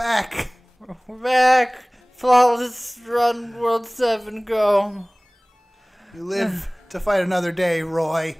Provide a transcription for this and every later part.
back. We're back. Flawless run, World 7, go. You live to fight another day, Roy.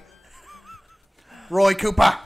Roy Koopa!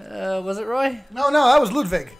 Uh, was it Roy? No, no, that was Ludwig.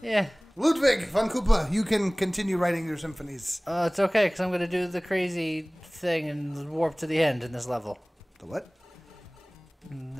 Yeah. Ludwig von Koopa, you can continue writing your symphonies. Uh, it's okay, because I'm going to do the crazy thing and warp to the end in this level. The what?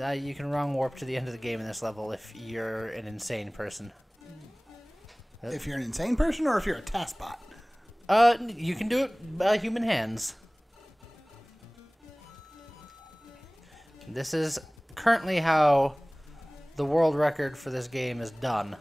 Uh, you can wrong warp to the end of the game in this level if you're an insane person. If you're an insane person or if you're a task bot. Uh, you can do it by human hands. This is currently how the world record for this game is done.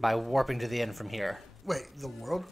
By warping to the end from here. Wait, the world,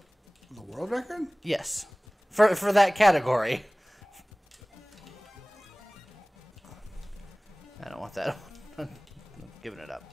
the world record? Yes. For, for that category. I don't want that. I'm giving it up.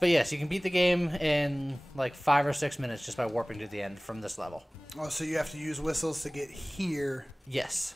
But yes, you can beat the game in like five or six minutes just by warping to the end from this level. Oh, so you have to use whistles to get here. Yes.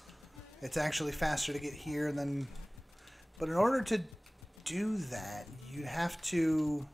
It's actually faster to get here than. But in order to do that, you'd have to.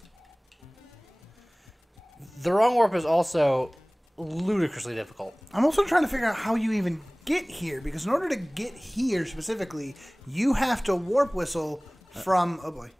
The wrong warp is also ludicrously difficult. I'm also trying to figure out how you even get here because in order to get here specifically, you have to warp whistle uh, from. Oh boy.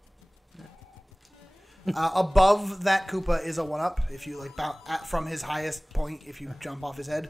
Uh, above that Koopa is a one up. If you like bounce at, from his highest point, if you jump off his head,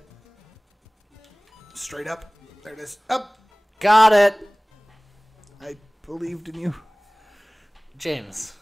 straight up. There it is. Up. Got it! I believed in you. James.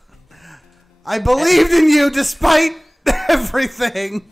I believed in you despite everything.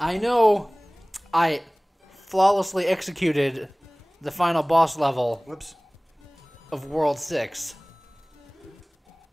I know I flawlessly executed the final boss level Whoops. of World 6.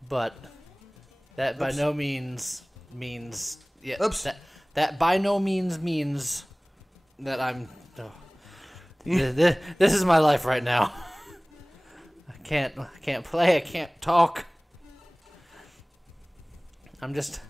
But that by no means means yeah, Oops. that that by no means means that I'm oh. this, this is my life right now. I can't I can't play, I can't talk. I'm just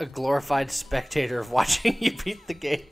a glorified spectator of watching you beat the game.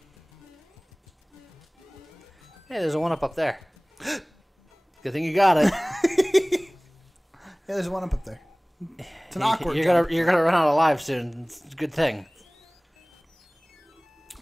Hey, there's a one up up there. Good thing you got it. Yeah, there's one up up there. It's an awkward. You're gonna you're gonna run out of lives soon. It's a good thing.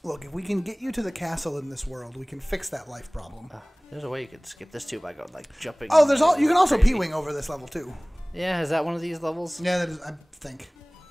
Look, if we can get you to the castle in this world, we can fix that life problem. Uh, there's a way you could skip this too by going like jumping. Oh, there's all. You can also crazy. p-wing over this level too. Yeah, is that one of these levels? Yeah, that is. I think.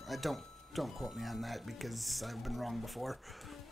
I don't. Don't quote me on that because I've been wrong before.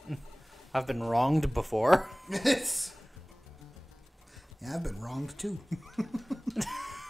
I've been wronged before. Yeah, I've been wronged too.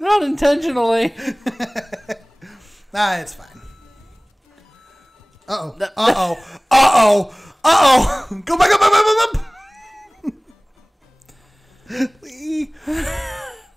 Not intentionally. Nah, it's fine. Uh oh. Uh oh. Uh oh. Uh oh. Go back up, up, up, up, up. Lee.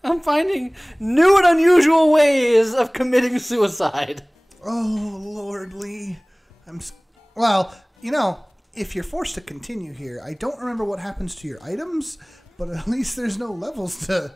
I'm finding new and unusual ways of committing suicide. Oh Lord, Lee. I'm. s- Well, you know, if you're forced to continue here, I don't remember what happens to your items, but at least there's no levels to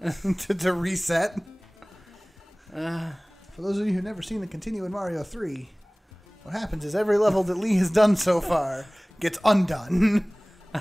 to, to reset. For those of you who've never seen the continue in Mario 3, what happens is every level that Lee has done so far gets undone. I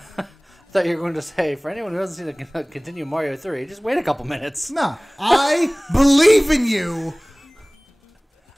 thought you were going to say, for anyone who hasn't seen the con- continue Mario 3, just wait a couple minutes. Nah, I believe in you,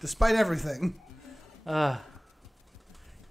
despite everything. Uh,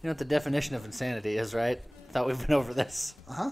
you know what the definition of insanity is, right? I thought we've been over this. Uh huh.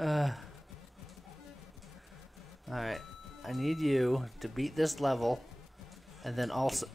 Uh, alright. I need you to beat this level. And then also.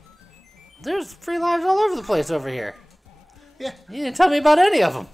There's free lives all over the place over here. Yeah, You didn't tell me about any of them.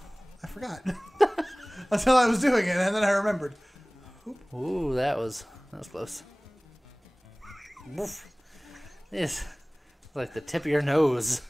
I forgot. Until I was doing it, and then I remembered. Ooh, that was that was close. Woof. This like the tip of your nose.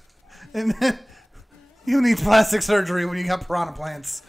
And then you need plastic surgery when you got piranha plants.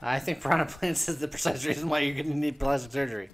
I think piranha plants is the precise reason why you're gonna need plastic surgery.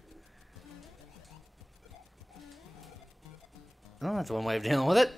Oh, that's one way of dealing with it.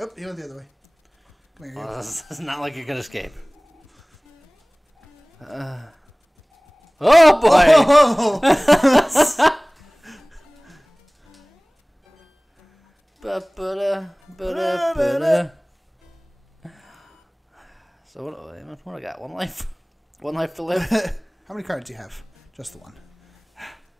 Oh, he went the other way. Come here. Well, it's not like you can escape. Uh, oh boy! Oh, Ba-ba-da, ba-da, ba-da. So what, what do I got? One life? One life to live? How many cards do you have? Just the one.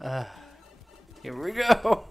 Here we go.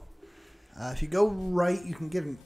Uh, if you go right, you can get an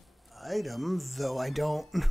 item, though I don't.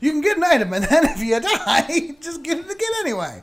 You can get an item, and then if you die, just get it again anyway.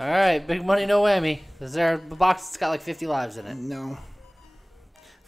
Alright, big money, no whammy. Is there a box that's got like 50 lives in it? No.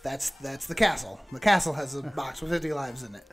That's that's the castle. The castle has a box with 50 lives in it.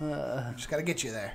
Uh, Just gotta get you there.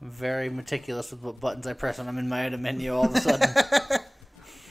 I'm very meticulous with what buttons I press when I'm in my item menu all of a sudden.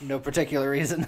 no particular reason.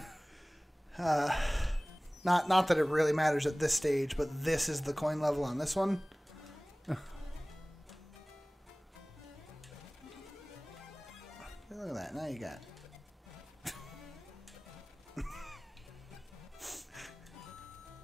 Not not that it really matters at this stage, but this is the coin level on this one. Look at that. Now you got.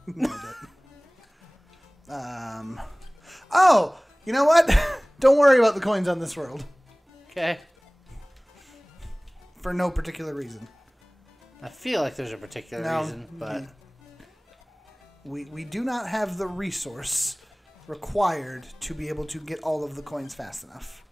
Um. Oh, you know what? Don't worry about the coins on this world Okay. for no particular reason. I feel like there's a particular No. reason, but We we do not have the resource required to be able to get all of the coins fast enough.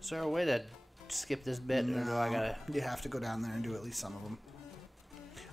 is there a way to skip this bit, or do I gotta? You have to go down there and do at least some of them.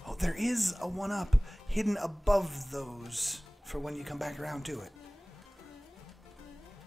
Oh, there is a one up hidden above those for when you come back around to it.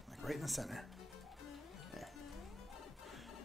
Like right in the center.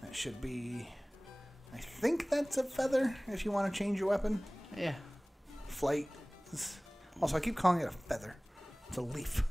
That should be. I think that's a feather if you want to change your weapon. Yeah. Flight. Also, I keep calling it a feather. It's a leaf.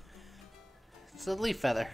It's a leaf feather.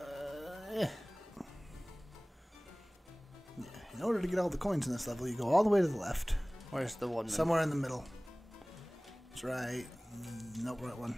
Uh, yeah. In order to get all the coins in this level, you go all the way to the left. Where's the one? Somewhere in the middle. That's right. Nope, right one.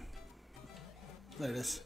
There it is.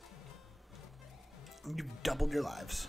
You've doubled your lives.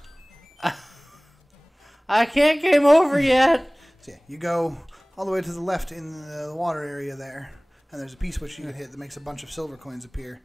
I can't game over yet. So yeah, you go all the way to the left in the water area there, and there's a P switch you can hit that makes a bunch of silver coins appear,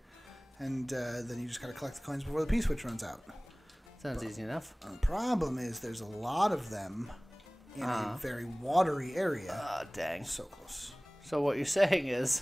and uh, then you just gotta collect the coins before the P switch runs out. Sounds easy enough. Uh, the problem is there's a lot of them in Uh-huh. a very watery area. Ah, dang. so close. So what you're saying is,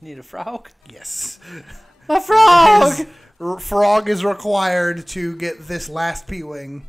need a frog? Yes. A frog! Frog is required to get this last P wing.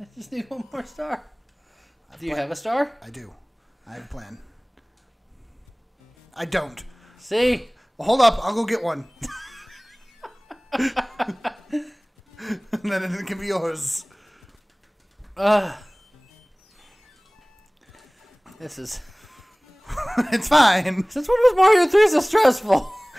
I just need one more star. Do you have a star? I do. I have a plan. I don't. See? Well, hold up. I'll go get one. and then it can be yours. Uh, this is. it's fine. Since when was Mario 3 so stressful?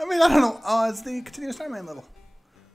I mean, I don't know. Oh, it's the continuous Starman level.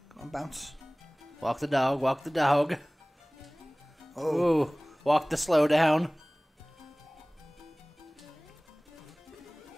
Come on, bounce. Walk the dog, walk the dog. Oh, Ooh, walk the slow down.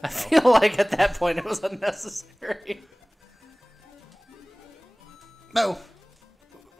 I oh. feel like at that point it was unnecessary. no.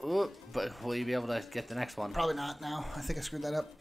Ooh, but will you be able to get the next one? Probably not now. I think I screwed that up.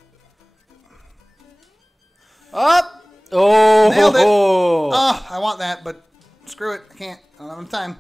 Up! Oh! Nailed it. Oh, I want that, but screw it. I can't. I don't have enough time.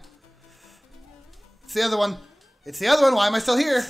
It's the other one. It's the other one. Why am I still here?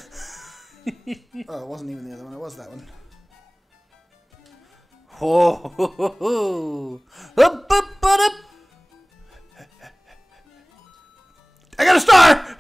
oh, it wasn't even the other one. It was that one. Oh! Up, up, up, up. I got a star!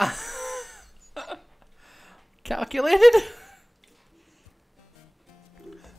Calculated?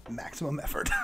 Maximum effort.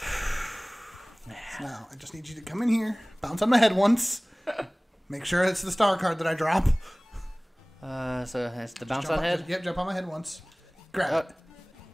now, I just need you to come in here, bounce on my head once, make sure it's the star card that I drop. Uh, so it's the bounce on head? Yep, jump on my head once. Grab Uh, it.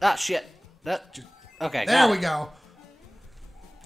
ah, shit. That, okay, There we it. go.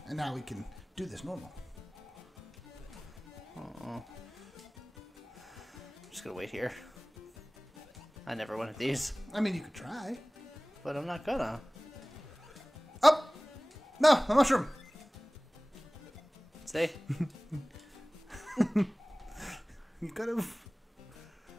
And now we can do this normal. Oh. just gonna wait here. I never at these, I mean, you could try. but I'm not gonna. Up! No, a mushroom. See? You could have.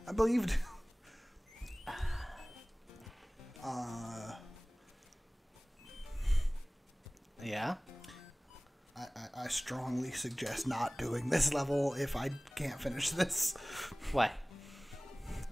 I believed. Uh, Yeah. I, I, I strongly suggest not doing this level if I can't finish this. Why?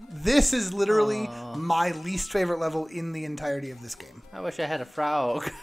This is literally my least favorite level in the entirety of this game. I wish I had a frog.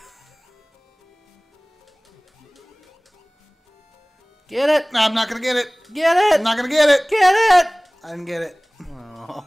Get it! No, I'm not gonna get it. Get it. I'm not gonna get it. Get it! I didn't get it. Oh.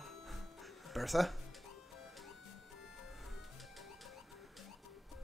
Bertha.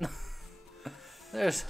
There's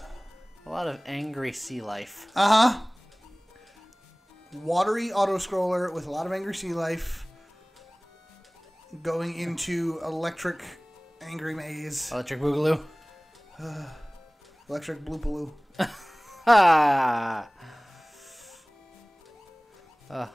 a lot of angry sea life. Uh huh. Watery auto scroller with a lot of angry sea life. Going into electric angry maze. Electric Boogaloo. Electric bloopaloo. Ha! Uh,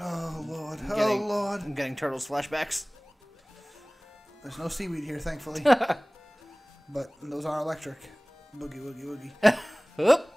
Oh lord. Oh getting- lord. I'm getting turtles flashbacks. There's no seaweed here, thankfully. but those are electric. Boogie woogie woogie. Up!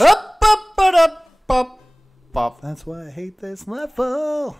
Up, up, up, up, up, up. That's why I hate this level.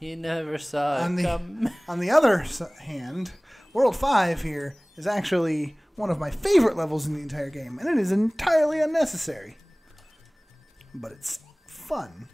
You never saw it On the- come. On the other hand, World 5 here is actually one of my favorite levels in the entire game, and it is entirely unnecessary. But it's fun.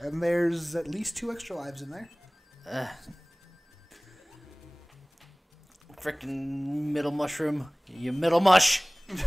And there's at least two extra lives in there. Frickin' middle mushroom. You middle mush.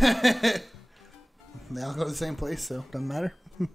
They all go to the same place, so doesn't matter.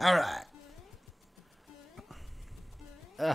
Alright. Uh.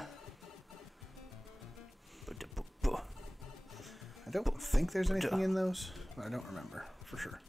I don't think there's anything in those, I don't remember for sure.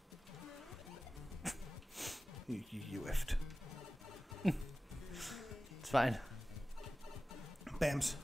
You, you, you whiffed. It's fine. Bams.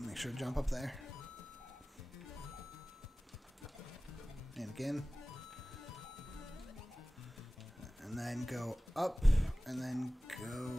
Make sure to jump up there. And again. And then go up, and then go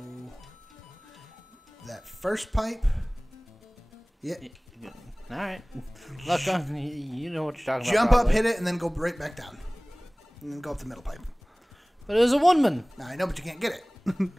that first pipe. Yeah. All right. Look, uh, you know what you're talking about. Jump up, hit it, and then go right back down. And then go up the middle pipe. But it was a one man. I know, but you can't get it.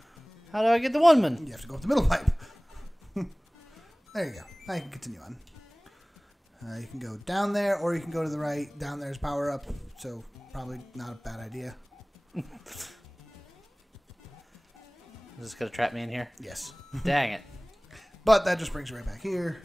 How do I get the one man? You have to go up the middle pipe. there you go. Now you can continue on. Uh, you can go down there, or you can go to the right. Down there's power up, so probably not a bad idea. Is this gonna trap me in here? Yes. Dang it. But that just brings you right back here.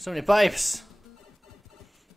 So many pipes.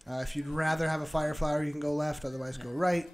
Uh, if you'd rather have a fire flower, you can go left. Otherwise, go right.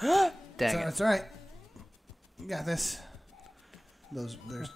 Dang so it. That's all right. You got this. Those there's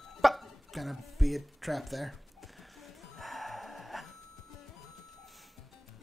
gonna be a trap there.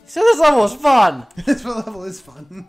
So this level is fun. this level is fun.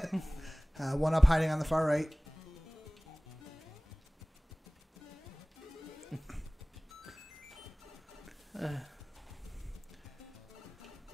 uh, one up hiding on the far right.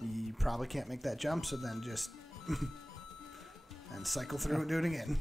you probably can't make that jump, so then just and cycle through and do it again.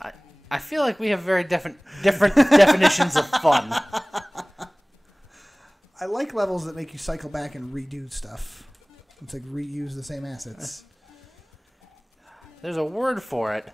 I, I feel like we have very different different definitions of fun. I like levels that make you cycle back and redo stuff. It's like reuse the same assets. There's a word for it.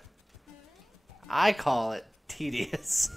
I call it tedious.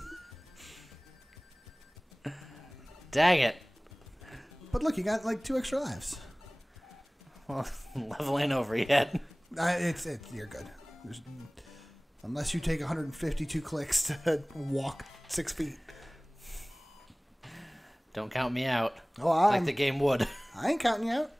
Dang it. But look, you got like two extra lives. Well, level ain't over yet. I, it's it, you're good. There's, unless you take 152 clicks to walk six feet. Don't count me out. Oh, I'm, Like the game would. I ain't counting you out.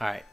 Alright.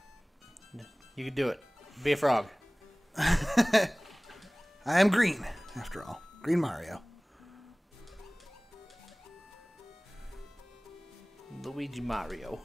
You can do it. Be a frog. I am green, after all. Green Mario. Luigi Mario.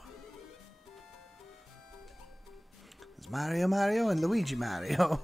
It's Mario Mario and Luigi Mario.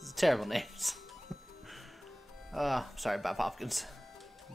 These are terrible names. Uh, sorry, Bob Hoskins.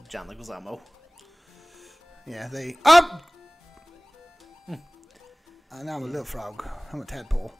John Leguizamo. Yeah, they up. Uh, now I'm a little frog. I'm a tadpole.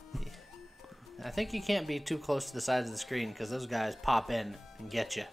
I think you can't be too close to the sides of the screen because those guys pop in and get you.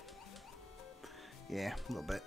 Yeah, a little bit.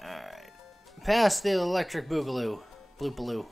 Alright. Past the electric boogaloo. Bloopaloo.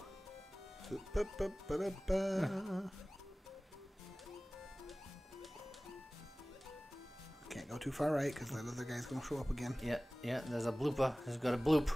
Can't go too far right because that other guy's gonna show up again. Yeah, yeah, there's a blooper. There's got a bloop.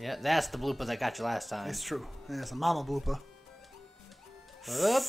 Yeah, that's the blooper that got you last time. It's true. Yeah, it's a mama blooper. Up.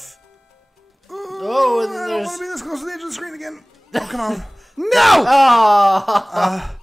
Oh, and I don't there's. want to be this close to the edge of the screen again. Oh, come on. no! Oh!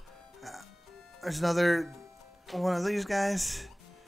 There's another one of these guys.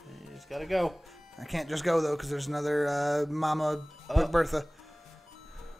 you just gotta go. I can't just go though because there's another uh, Mama Oh. Bertha.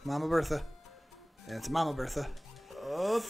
Mama Bertha. Yeah, it's Mama Bertha. Up.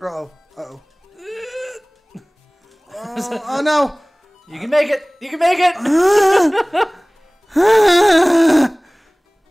Uh oh. Uh oh. Oh, oh no! You can make it! You can make it!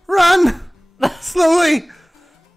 Run! Slowly!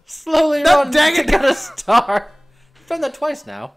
Slowly No, run dang it. got a star. You've done that twice now.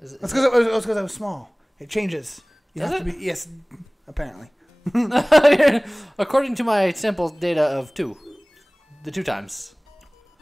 Is it, That's because I, was- I was small. It changes. You Does have it? to be yes, apparently. According to my sample data of two. The two times.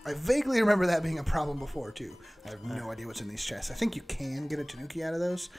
I vaguely remember that being a problem before too. I have uh. no idea what's in these chests. I think you can get a Tanuki out of those.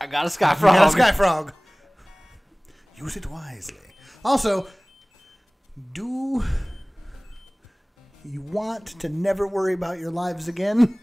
I got a sky You frog. got a sky frog. Use it wisely. Also, do you want to never worry about your lives again?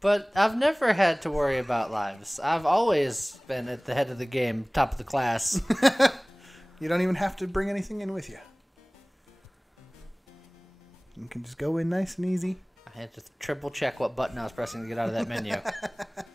But I've never had to worry about lives. I've always been at the head of the game, top of the class. You don't even have to bring anything in with you. You can just go in nice and easy. I had to triple check what button I was pressing to get out of that menu.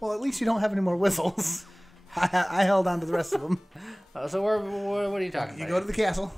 Well, at least you don't have any more whistles. I, I held on to the rest of them. Uh, so where, where, what are you talking You about? go to the castle.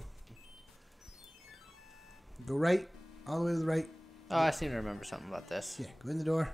Go right, all the way to the right. oh, I seem to remember something about this. Yeah, go in the door.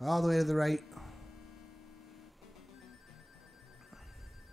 Go all the way to the right.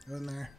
Go in there.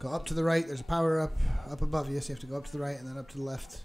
Go up to the right. There's a power up up above you, so you have to go up to the right and then up to the left.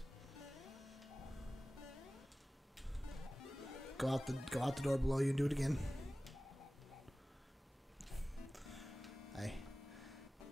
Go out the go out the door below you and do it again.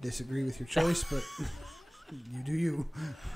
Disagree with your choice, but you do you.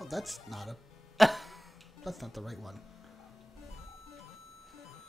oh, that's not a. That's not the right one.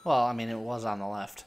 Well, I mean, it was on the left.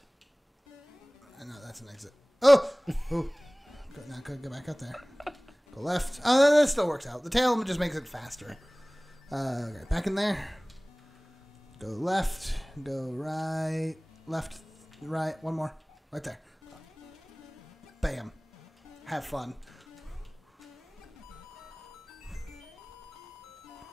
I know that's an exit. Oh, oh. Go, now go, go back up there. Go left. Oh, that still works out. The tail just makes it faster. Uh, okay, back in there. Go left. Go right. Left. Right. One more. Right there. Bam. Have fun.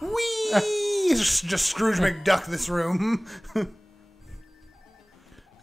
Whee! just, just Scrooge McDuck this room. and,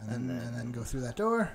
then, and then go through that door.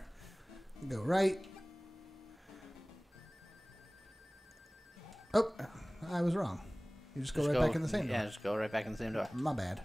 Go right. Oh, I was wrong. You just go Just right back in the same Yeah, door. just go right back in the same door. My bad.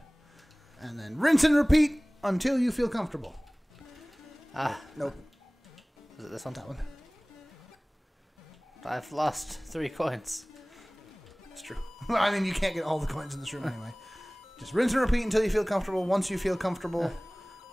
And then rinse and repeat until you feel comfortable. Ah, Nope, is it this one? that one. I've lost three coins. It's true. I mean, you can't get all the coins in this room anyway. Just rinse and repeat until you feel comfortable. Once you feel comfortable,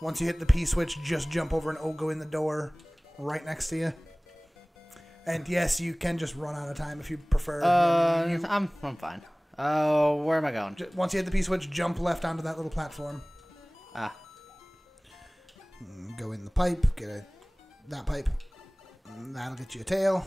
once you hit the P switch, just jump over and oh, go in the door right next to you. And yes, you can just run out of time if you prefer. Uh, You- I'm I'm fine. Oh, where am I going? once you hit the P switch, jump left onto that little platform. Ah, Go in the pipe, get a that pipe. Mm, That'll get you a tail.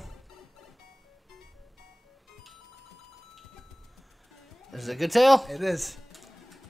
is it a good tail? It is.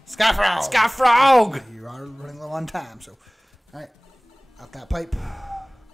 Skyfrog! Sky frog. You are running low on time, so. Alright. Out that pipe.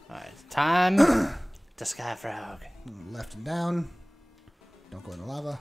All right, time to sky frog. Mm, Left and down. Don't go in the lava.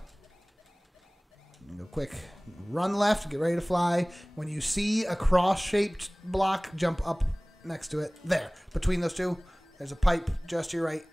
Go quick. Run left, get ready to fly. When you see a cross shaped block, jump up next to it. There. Between those two, there's a pipe just to your right.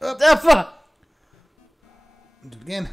Ah, fuck. Do it again.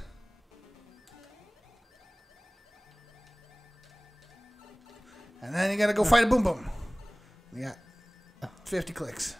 And then you gotta go fight a boom boom. You got 50 clicks.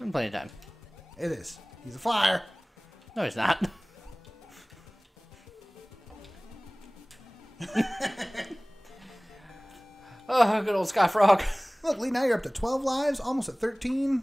I'm plenty of time. It is. He's a flyer. No, he's not. Oh, good old Sky Frog. Look, Lee, now you're up to 12 lives, almost at 13.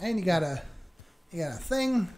And you got a you got a thing.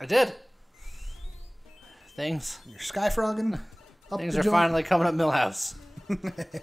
I did. Things. You're skyfrogging. Up Things are joint. finally coming up Milhouse.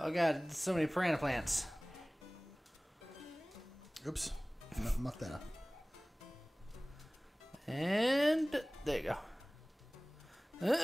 oh god, so many piranha plants. Oops. No, muck that up. And there you go. Yeah,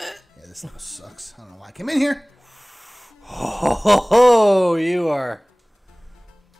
this level sucks. I don't know why I came in here. Oh, you are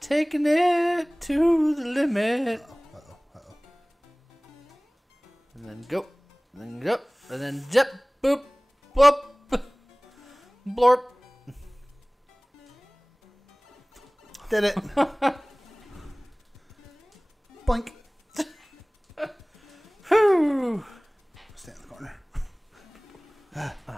taking it to the limit. Uh oh, uh oh. And then go. And then go. And then jump. Boop. Boop. Blorp. Did it. Boink. Whew. Stay in the corner.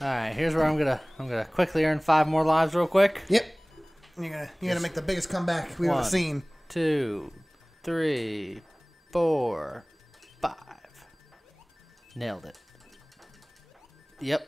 Alright, here's where I'm gonna I'm gonna quickly earn five more lives real quick. Yep. You're gonna you're gonna make the biggest comeback we've ever seen. Two, three, four, five. Nailed it. Yep.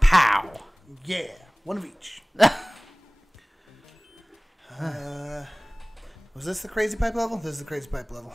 Pow. Yeah, one of each. uh, was this the crazy pipe level? This is the crazy pipe level.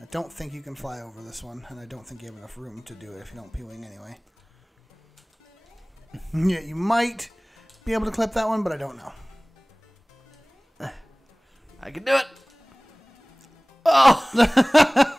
I don't think you can fly over this one, and I don't think you have enough room to do it if you don't P-wing anyway. yeah, you might be able to clip that one, but I don't know. I can do it. Oh.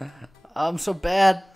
I'm so bad.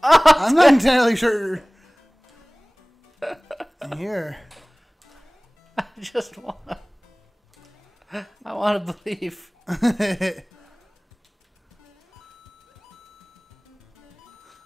Oh, I'm not entirely sure. I'm Here. I just want. To... I want to believe.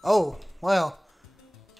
oh, well.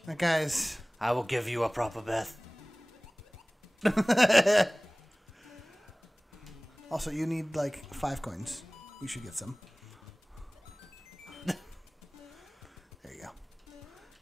That guy's. I will give you a proper bath. Also, you need like five coins. You should get some. there you go.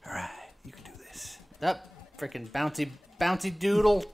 All right, you can do this. That freaking bouncy, bouncy doodle,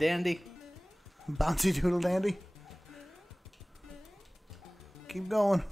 dandy. Bouncy doodle dandy. Keep going.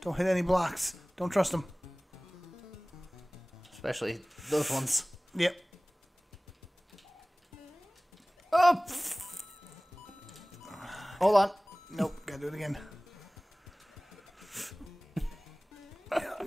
Don't hit any blocks. Don't trust them. Especially those ones. Yep. Oh. Hold on. Nope. Gotta do it again.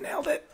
Nailed it.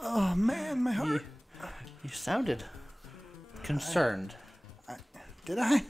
Oh man, my heart. You sounded concerned. Did I?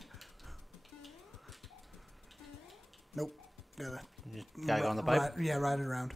Nope. Gotta. You just gotta go on the pipe. Ride, yeah, ride it around.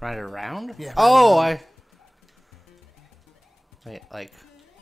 Ride it around? Yeah, ride Oh, it I. Wait, like.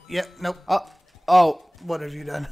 Yep. Nope. Oh. Oh. What have you done?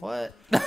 What?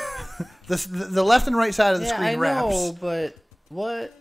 The, the left and right side of the yeah, screen I wraps. know, but what?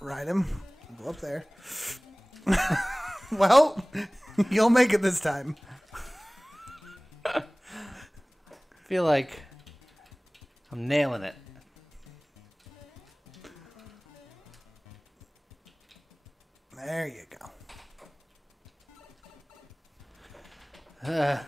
Ride him. Go up there. well, you'll make it this time. I feel like I'm nailing it. There you go. Uh,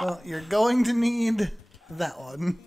Well, you're going to need that one.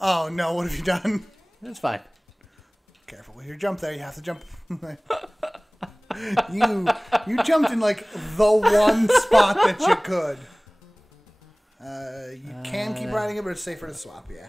Oh no, what have you done? it's fine. Careful with your jump there. You have to jump. you you jumped in like the one spot that you could. Uh, you can keep riding it, but it's safer to swap. Yeah.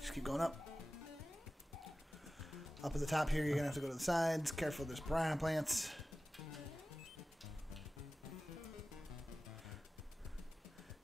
Just keep going up. Up at the top here, you're gonna have to go to the sides. Careful, there's piranha plants.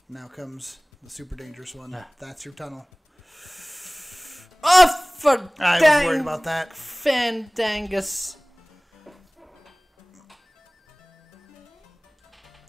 Now comes the super dangerous one. Ah. That's your tunnel. Oh, for I was worried about that. Fandangus.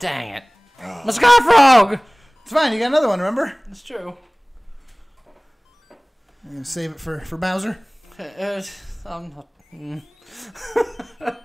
Dang it. My Sky Frog! It's fine. You got another one. Remember? It's true. I'm gonna save it for for Bowser. Uh, I'm not. Mm.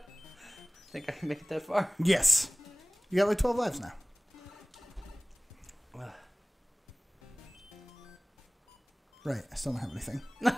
think I can make it that far. Yes. You got like 12 lives now. Right. I still don't have anything.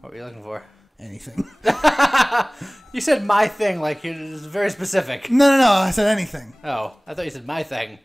What were you looking for? Anything. You said my thing, like it was very specific. no, no, no. I said anything. Oh, I thought you said my thing.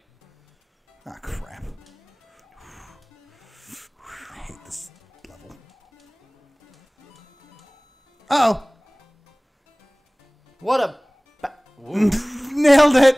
Ah, crap. I hate this level. Oh, What a. Nailed it.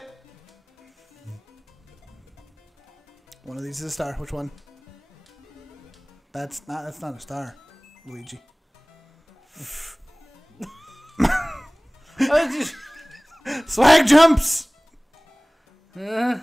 One of these is a star. Which one? That's not. That's not a star, Luigi. Just- Swag jumps. Uh,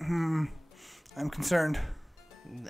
I'm concerned.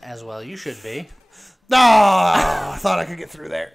as well, you should be. Oh, I thought I could get through there.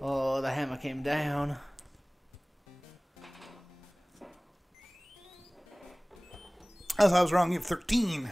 Oh, the hammer came down. I thought I was wrong. You have 13.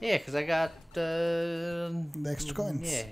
Yeah, because I got. Uh, The extra coins. yeah.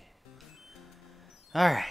Alright.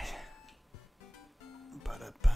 Ba-da-ba.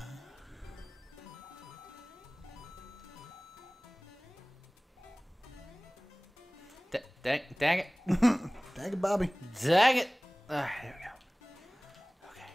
D- dang, dang it. Dag it, Bobby. Dang it. Alright, there we go. Okay.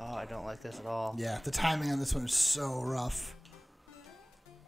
Oh, I don't like this at all. Yeah, the timing on this one is so rough.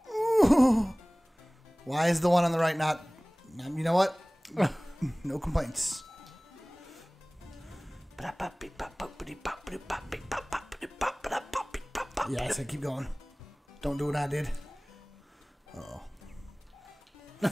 Ooh. Why is the one on the right not? You know what? no complaints. Yeah, I said keep going. Don't do what I did. Oh,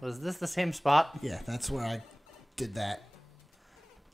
Was this the same spot? yeah, that's where I did that.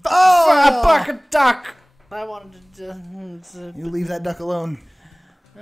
Oh! A Oh, bucket duck! I wanted to. hmm, to you leave that duck alone.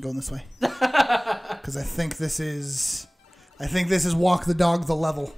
Going this way, because I think this is, I think this is walk the dog the level.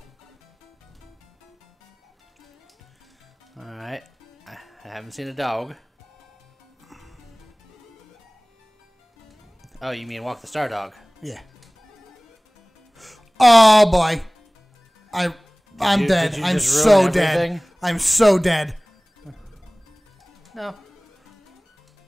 Alright. I I haven't seen a dog. Oh, you mean walk the star dog? Yeah. Oh boy. I I'm you- dead. I'm so dead. I'm so dead. No.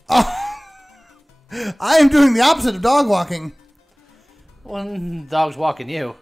Oh. I am doing the opposite of dog walking. One dog's walking you.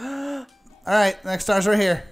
All right, next star's right here.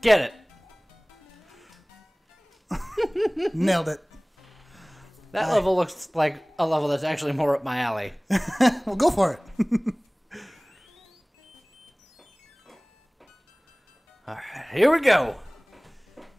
Get it. Nailed it. That Aye. level looks like a level that's actually more up my alley. Well, go for it. Alright, here we go.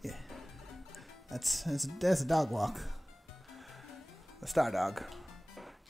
Yeah, That's that's, that's a dog walk. A star dog.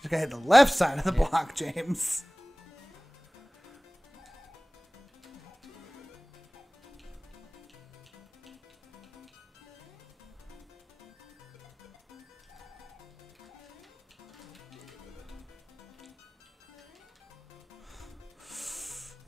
Just gotta hit the left side of the block, James.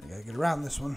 I gotta get around this one.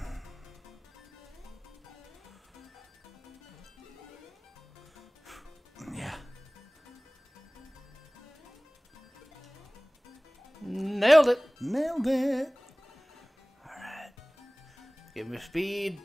Speed.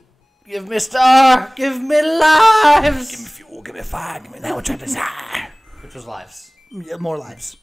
Give me star. Give me lives. Give me fuel, give me fire, give me that which I desire. Which was lives. Yeah, more lives.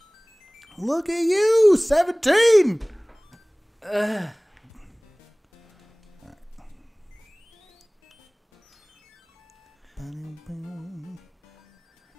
Look at you, 17!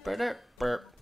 Burp, burp.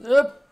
Yep.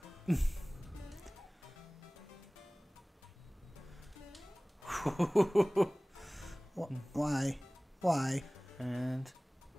Wh- Why? Why? And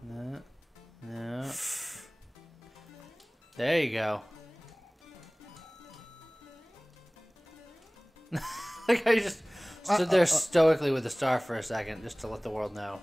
no, no. There you go. like I just uh, stood there uh, uh. stoically with the star for a second, just to let the world know.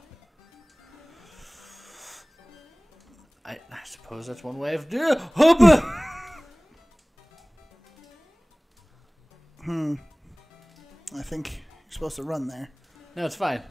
I, I suppose that's one way of doing. Hoppa! Hmm. I think you're supposed to run there. No, it's fine.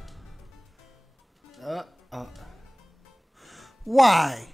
Uh, uh, Why?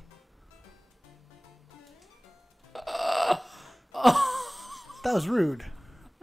That was rude.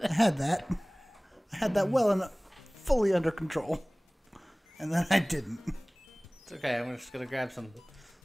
I had that. I had that well and fully under control. And then I didn't. it's okay. I'm just gonna grab some,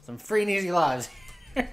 some free and easy lives. All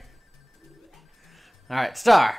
right, star.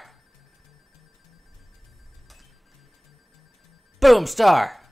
Boom, star.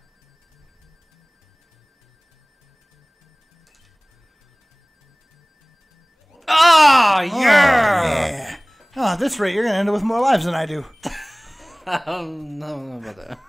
Ah, yeah. Yeah. Oh, at this rate, you're gonna end up with more lives than I do. I don't know about that.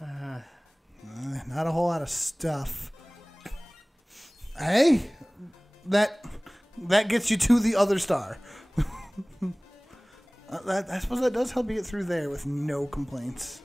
Uh, not a whole lot of stuff. Hey, that that gets you to the other star. Uh, that, I suppose that does help you get through there with no complaints.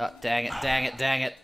Oh, dang it, dang it, dang it.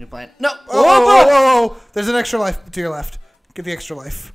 Hold on. New plan. No. Oh. There's an extra life to your left. Get the extra life.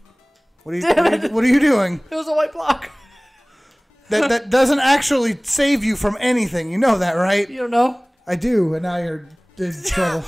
What are you, what are you, what are you doing? It was a white block. That that doesn't actually save you from anything. You know that, right? You don't know? I do, and now you're in trouble.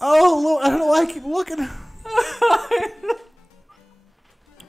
oh Lord, I don't know why I keep looking.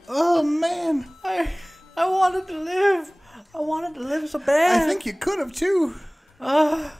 Oh man, I I wanted to live. I wanted to live so bad. I think you could have too. Ah.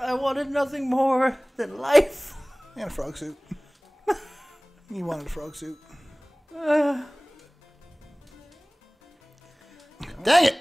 I wanted nothing more than life. And a frog suit. you wanted a frog suit. Ah. Dang it!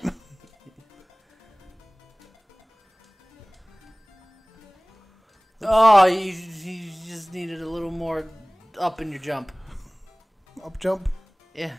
Oh, you, you just needed a little more up in your jump. Up jump. Yeah.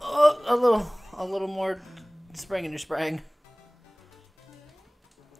Oh, a little, a little more spring in your sprang.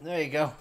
There you go.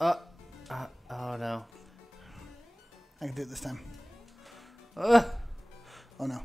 Uh, uh, oh no. I can do it this time. Uh, Oh no,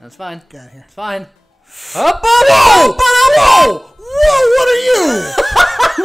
that's fine. get out of here. It's fine. Up, up, Whoa! up. Whoa! What are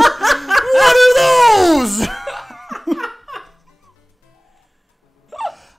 you?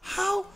How?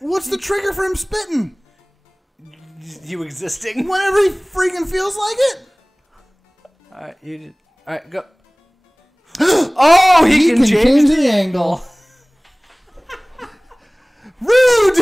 What's the trigger for him spitting? You existing? Whenever he freaking feels like it. All right, you. All right, go. oh, he, can, change, the angle. Rude.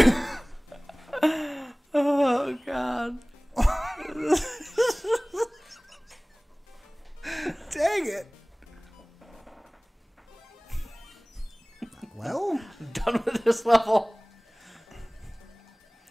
Level.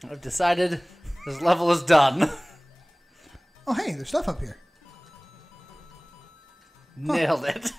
I've decided this level is done. oh hey, there's stuff up here. Nailed it.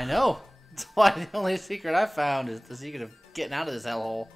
I know. That's why the only secret I found is the secret of getting out of this hellhole.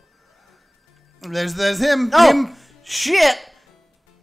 There's there's him. Oh, him. shit!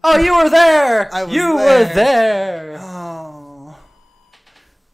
Oh, you were there! I was you there. were there! Oh.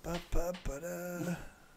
Ba, ba, ba, da,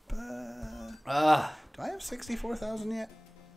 ba. Ah, Do I have sixty-four thousand yet?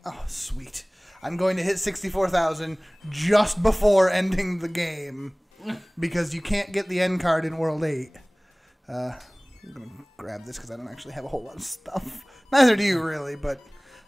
Oh, sweet. I'm going to hit sixty-four thousand just before ending the game because you can't get the end card in World Eight. Uh, I'm gonna grab this because I don't actually have a whole lot of stuff. Neither do you really, but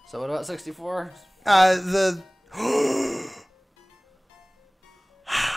so what about 64? uh, the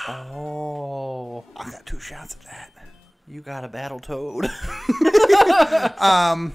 Oh, I got two shots of that. you got a battle toad. Um.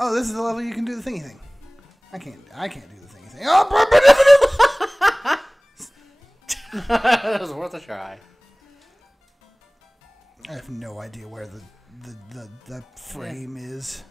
Oh, this is the level you can do the thingy thing. I can't. I can't do the thingy thing. Oh, ba- ba- da- ba- da- that was worth a try. I have no idea where the the, the, the frame is.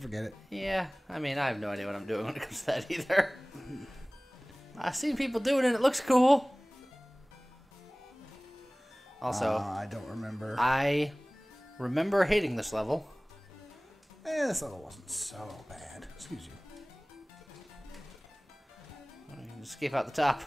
Forget it. Yeah, I mean, I have no idea what I'm doing when it comes to that either. I've seen people doing it, and it looks cool. Also, Uh, I don't remember. I remember hating this level. Eh, this level wasn't so bad. Excuse you. Escape out the top.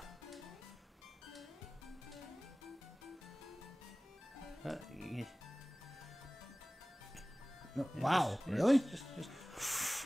wow, really? Just, just,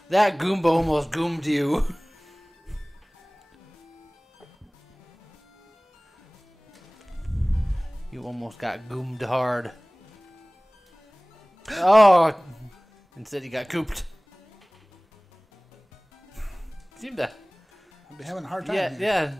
that Goomba almost goomed you. you almost got goomed hard. Oh! Instead, he got cooped. Seemed to. I'd be having a hard time. Yeah, here. yeah.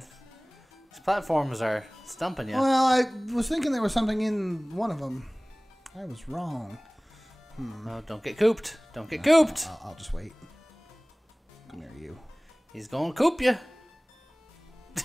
These platforms are stumping you. Well, I was thinking there was something in one of them. I was wrong. Oh, don't get cooped. Don't get cooped. I'll, I'll just wait. Come here, you. He's going to coop you.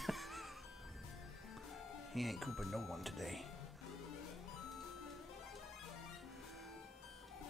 He ain't cooping no one today.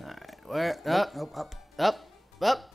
All right, where? Nope, Up, nope, up. up, up.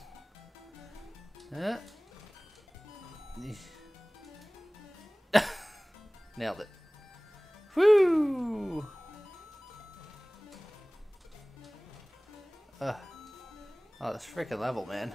Uh. Nailed it. Woo! Uh. Oh, this freaking level, man.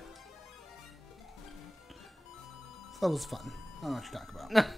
That was fun. I don't know what you're talking about.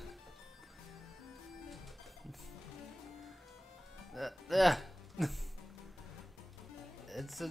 Uh, uh. it's a.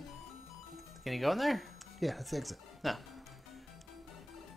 Can you go in there? yeah, that's the exit. No.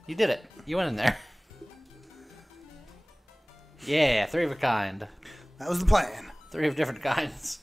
You did it. You went in there. Yeah, three of a kind. That was the plan. Three of different kinds.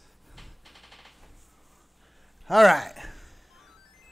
All right.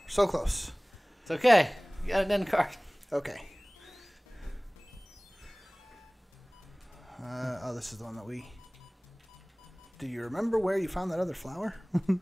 So close. It's okay. You got an end card. Okay. Uh, oh, this is the one that we. Do you remember where you found that other flower?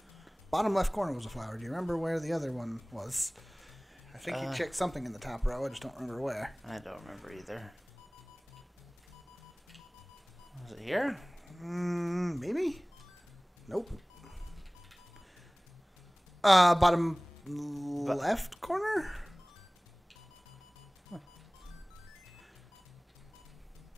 Bottom left corner was a flower. Do you remember where the other one was? I think you Uh. checked something in the top row. I just don't remember where. I don't remember either. Was it here? Mm, maybe. Nope. Uh, bottom left corner.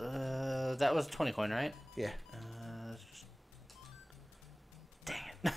Uh, that was 20 coin, right? Yeah. Uh, just... Dang it.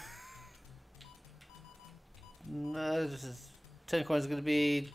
no, this is... 10 coins is going to be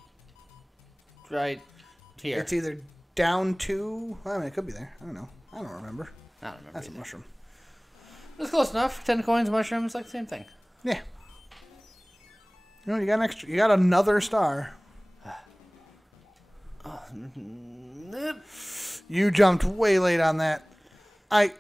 right here. It's either down two. I mean, it could be there. I don't know. I don't remember. I don't remember That's a mushroom. It's close enough. 10 coins, mushrooms, like the same thing. Yeah. You know, you got an extra. You got another star. Oh, you jumped way late on that. I.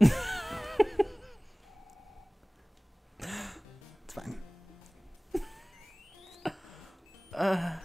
it's fine. It's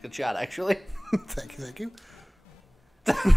good shot, actually. thank you, thank you.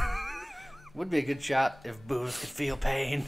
Would be a good shot if Boos could feel pain.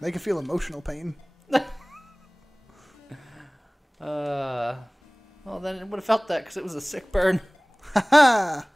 Make it feel emotional pain. Uh, well, then it would have felt that because it was a sick burn. Ha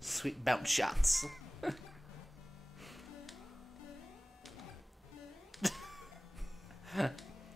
Sweet bounce shots.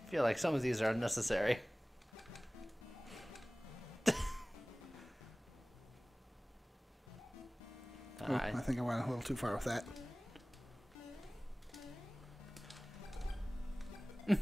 Feel like some of these are unnecessary. Oh. I think I went a little too far with that.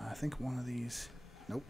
I think one of these. Nope.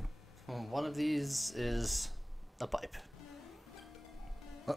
One of these is a pipe. Oh,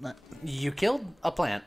Not, You killed a plant.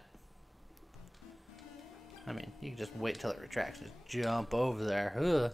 I mean, you can just wait till it retracts. Just jump over there. Ugh.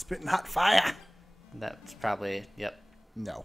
Spitting hot fire. That's probably yep. No.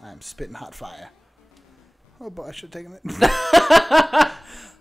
I'm spitting hot fire. Oh, but I should have taken it.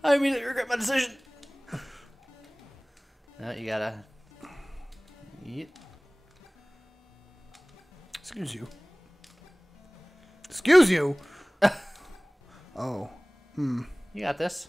I immediately regret my decision. No, you gotta. Yeet. Excuse you. Excuse you. oh. Hmm. You got this.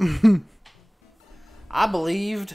I believed.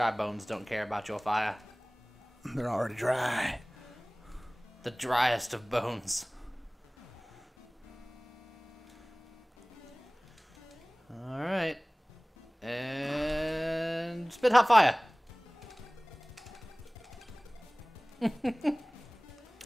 Dry bones don't care about your fire. They're already dry. The driest of bones. Alright. And spit hot fire.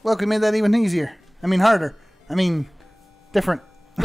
Look, we made that even easier. I mean, harder. I mean, different.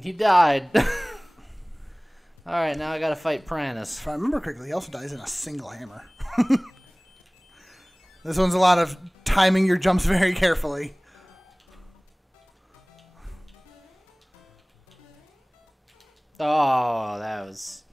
He died. All right, now I gotta fight Piranhas. If I remember correctly, he also dies in a single hammer. this one's a lot of timing your jumps very carefully. Oh, that was.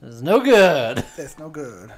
That was no good. That's no good.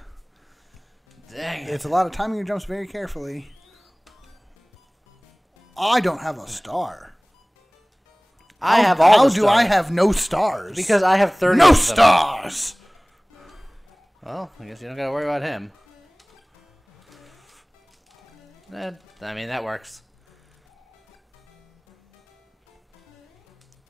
Dang it. It's a lot of timing your jumps very carefully. I don't have a star. I How- have all How do I have no stars? Because I have 30 no stars. Well, I guess you don't gotta worry about him. That, I mean, that works.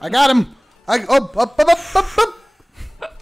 I got him. I up up up up up. up.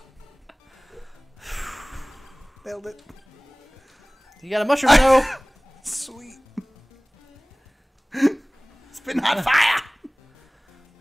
Nailed it. You got a mushroom, though? Sweet. Spin hot fire.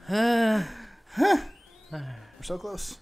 We're so close.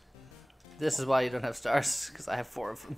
this is why you don't have stars, because I have four of them.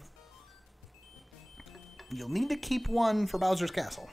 You'll need to keep one for Bowser's Castle.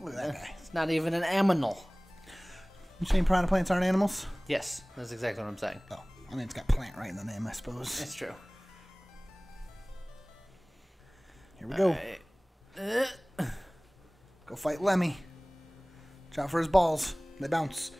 Look at that guy. It's not even an aminal. You saying piranha plants aren't animals? Yes, that's exactly what I'm saying. Oh, I mean it's got plant right in the name, I suppose. It's true. Here we go. Alright. Uh, Go fight Lemmy. Watch out for his balls. They bounce.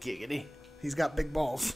giggity. He's got big balls.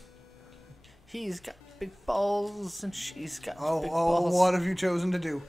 He's got big balls, and she's got Oh, big oh, balls. what have you chosen to do?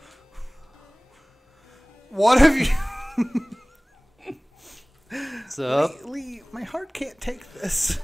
What have you? What's up? Lee, Lee, my heart can't take this.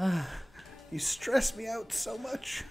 I, you stress me out so much.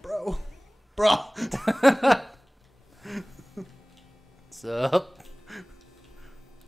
Bro. Bro. What's up?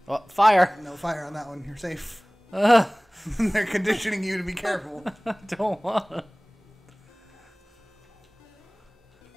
Oh, fire! No fire on that one. You're safe. Uh, They're conditioning you to be careful. I don't want.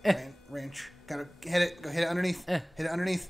Ran- ranch. Gotta hit it. Go hit it underneath. Eh. Hit it underneath.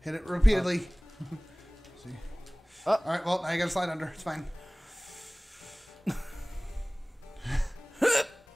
Hit it repeatedly. See. Oh. All right. Well, now you gotta slide under. It's fine.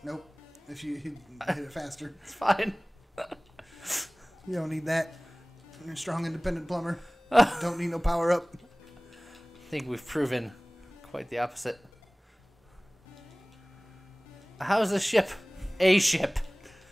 nope. If you hit hit it faster, It's fine. You don't need that. You're a strong, independent plumber. don't need no power up. I think we've proven quite the opposite. How's the ship? A ship.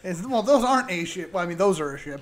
It's, well, those aren't a ship. Well, I mean, those are a ship.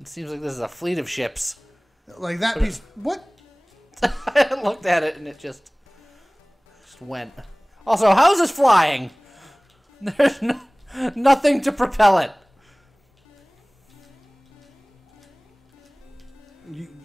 It seems like this is a fleet of ships. Like that piece. What? I looked at it and it just just went. Also, how's this flying? There's no, nothing to propel it.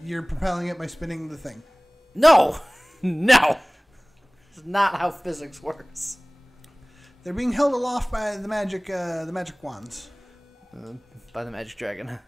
You're propelling it by spinning the thing. No, no. It's not how physics works. They're being held aloft by the magic, uh, the magic wands. By the magic dragon.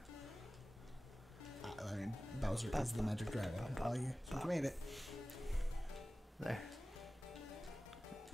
I mean, Bowser is the magic dragon. You, you made it. There.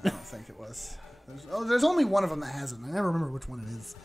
I don't think it was. There's, oh, there's only one of them that has it. I never remember which one it is.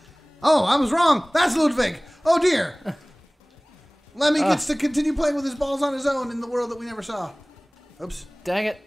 Oh, I was wrong. That's Ludwig. Oh dear. Lemmy gets to continue playing with his balls on his own in the world that we never saw. Oops. Dang it.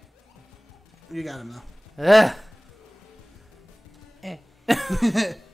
You got him though. Ugh. Eh.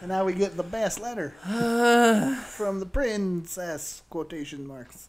And now we get the best letter from the princess. Quotation marks.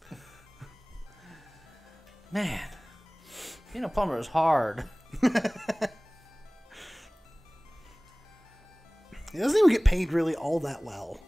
Man, being a plumber is hard. He doesn't even get paid really all that well,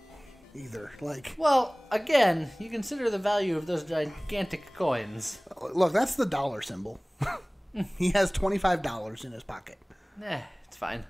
either. Like, Well, again, you consider the value of those gigantic coins. look, that's the dollar symbol. he has twenty five dollars in his pocket. Eh, it's fine.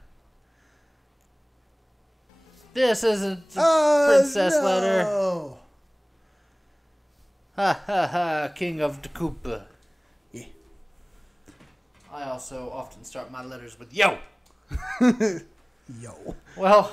This isn't a Uh, princess letter. no. Ha ha ha, king of the Koopa. Yeah. I also often start my letters with yo. Yo. Well,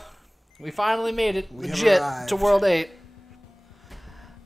we finally made it We legit to World 8.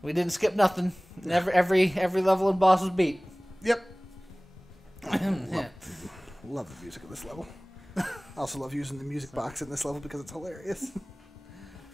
We didn't skip nothing. Every every every level and boss was beat. Yep. Yeah. Love the music of this level. I also love using the music box in this level because it's hilarious.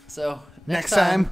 So Next next, time,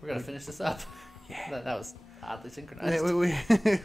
we're gonna finish this up. Yeah. That, that was oddly synchronized. we, we,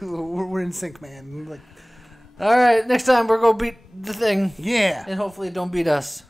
we're we're in sync, man. Like, All right, next time we're gonna beat the thing, yeah. and hopefully it don't beat us.